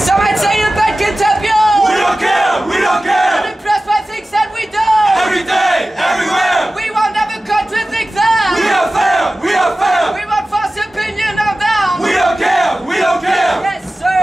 Some might say the bed can tap you. We don't care, we don't care. Impressed by things that we do. Every day, everywhere. We won't ever contradict them. We are fair, we are fair. We want false opinion of them. We don't care, we don't care. Yes, sir.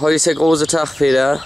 Heute ist der große Tag, Peter.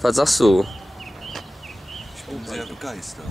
Was sagst du? Ich bin sehr begeistert.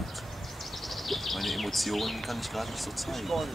Meine Emotionen kann ich gerade nicht so zeigen. Weil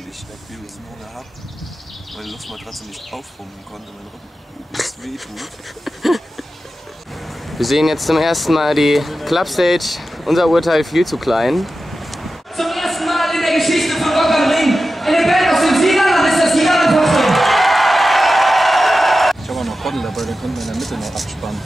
ich übelsten Hunger habe, meine Luftmatratze nicht aufpumpen konnte, mein Rücken übelst wehtut. Wir sehen jetzt zum ersten Mal die Clubstage. Unser Urteil viel zu klein. Zum ersten Mal in der Geschichte von Rock am Ring. Eine Band aus dem Siegerland ist das Siegerland Hoffnung. Ich habe auch noch Kottel dabei, den können wir in der Mitte noch abspannen.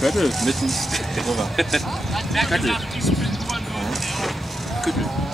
Köttel, mitten drüber. Köttel. Küttel.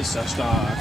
Ist das stark.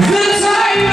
The time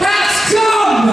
has come.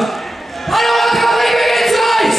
Hallo Rock am Ring, wie geht's euch?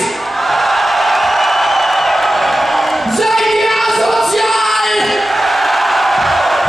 Seid ihr asozial?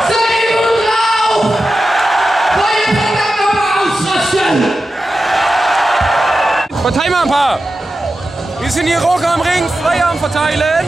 Seid ihr gut drauf? Wollt ihr verdammt nochmal ausrasten? Verteil mal ein paar. Wir sind hier Rock am Ring, Flyer am Verteilen.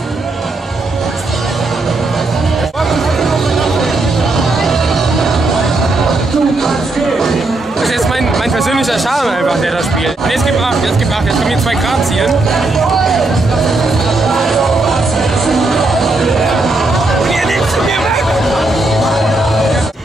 Das ist jetzt mein, mein persönlicher Charme einfach, der da spielt. Und jetzt gib acht, jetzt gib acht, jetzt kommen hier zwei weg!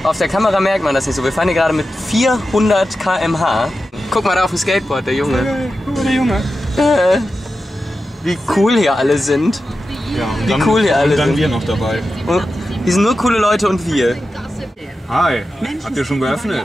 Auf der Kamera merkt man das nicht so. Wir fahren hier gerade mit 400 km/h. Guck mal da auf dem Skateboard, der Junge. Guck mal, der Junge. Wie cool hier alle sind. Ja, und Wie dann, cool hier alle und dann sind. wir noch dabei. Und hier sind nur coole Leute und wir. Hi, habt ihr schon geöffnet?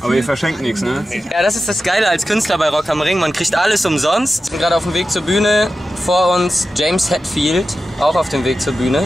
Aber ihr verschenkt nichts, ne? Ja, das ist das Geile als Künstler bei Rock am Ring. Man kriegt alles umsonst. Wir sind gerade auf dem Weg zur Bühne. Vor uns James Hetfield, auch auf dem Weg zur Bühne.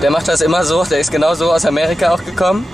Der macht das immer so. Der ist genau so aus Amerika auch gekommen.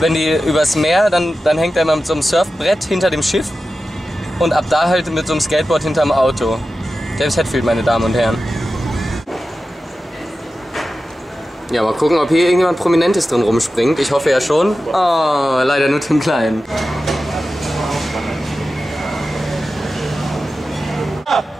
Wenn die übers Meer, dann, dann hängt er immer mit so einem Surfbrett hinter dem Schiff. Und ab da halt mit so einem Skateboard hinterm Auto. James Hetfield, meine Damen und Herren. Ja, mal gucken, ob hier irgendjemand Prominentes drin rumspringt. Ich hoffe ja schon. Oh, leider nur Tim Klein.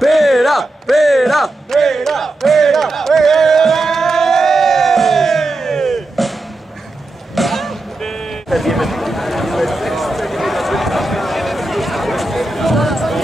Peter, Peter, Peter,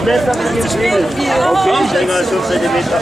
Peter,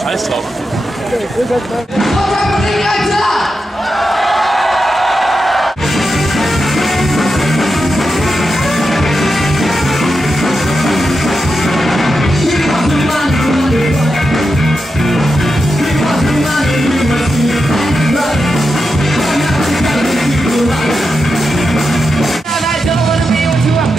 Scheiß drauf. Rock am Ring, Alter!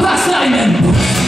passar, irmão.